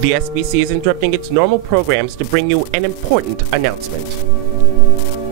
The SBC is interrupting its normal programs to bring you an important announcement.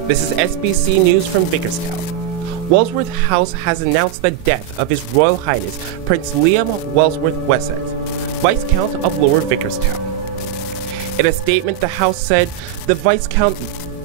This is SBC News from Vickerstown. Wellsworth House has announced the death of His Royal Highness Prince Liam Wellsworth Wessex, Viscount of Lower Vickerstown. In a statement, the House said the Viscount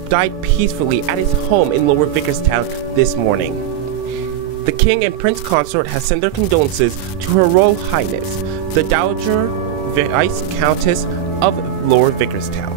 died peacefully at his home in Lower Vickerstown this morning. The King and Prince Consort have sent their condolences to Her Royal Highness, the Dowager Viscountess of Lower Vickerstown.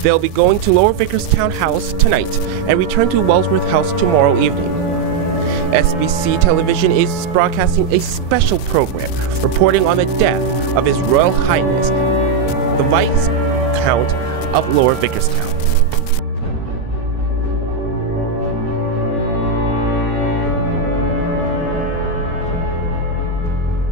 They'll be going to Lower Vickerstown House tonight and return to Wellsworth House tomorrow evening. SBC Television is broadcasting a special program reporting on the death of His Royal Highness, the Viscount of Lower Vickerstown.